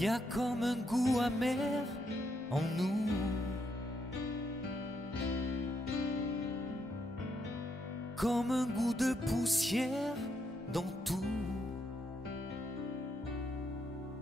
y a comme un goût amer en nous. Comme un goût de poussière dans tout.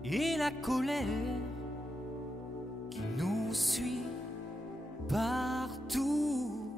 Et la colère qui nous suit partout.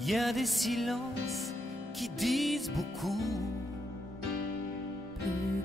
Il y a des silences qui disent beaucoup.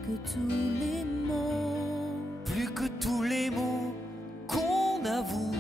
Que tous les mots, plus que tous les mots qu'on avoue.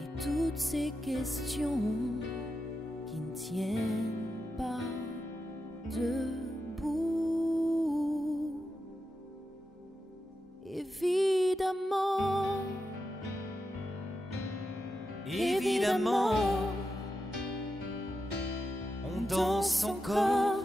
et toutes ces questions qui ne tiennent pas debout. Évidemment, Évidemment, on danse encore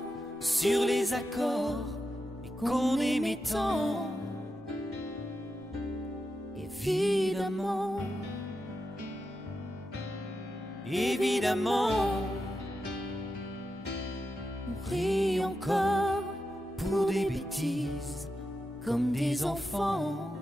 sur les accords et qu'on aimait tant. évidemment, Évidemment, on rit encore pour des bêtises comme des enfants.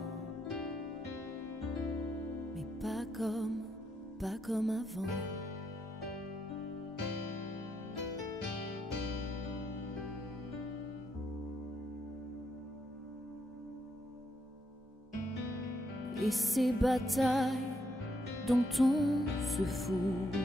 Mais pas comme, pas comme avant. Et ces batailles dont on se fout.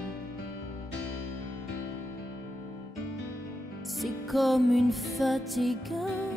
C'est comme une fatigue, un.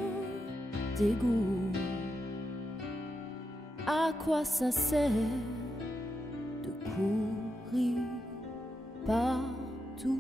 À quoi ça sert de courir partout?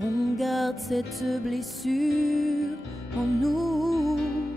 On garde cette blessure en nous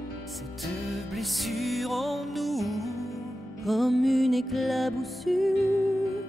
comme une éclaboussure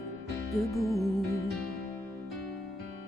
debout.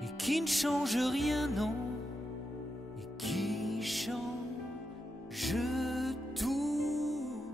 et qui ne change rien, non, et qui change tout.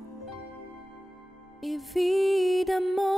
Évidemment,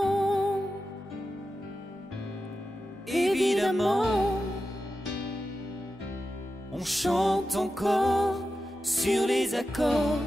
Évidemment, on chante encore sur les accords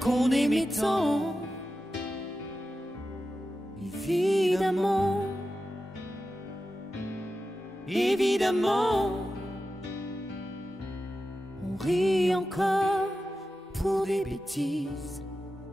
qu'on aimait tant. Évidemment, Évidemment, on rit encore pour des bêtises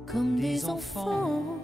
comme des enfants,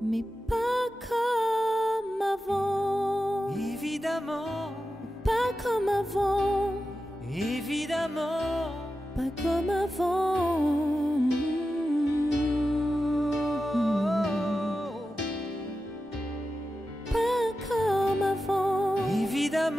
mais pas comme avant, évidemment, pas comme avant, évidemment, pas comme avant.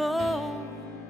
Évidemment,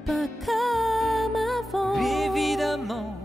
pas comme avant. évidemment,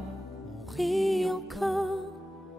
On rit encore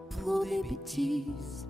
pour des bêtises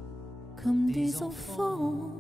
comme des enfants.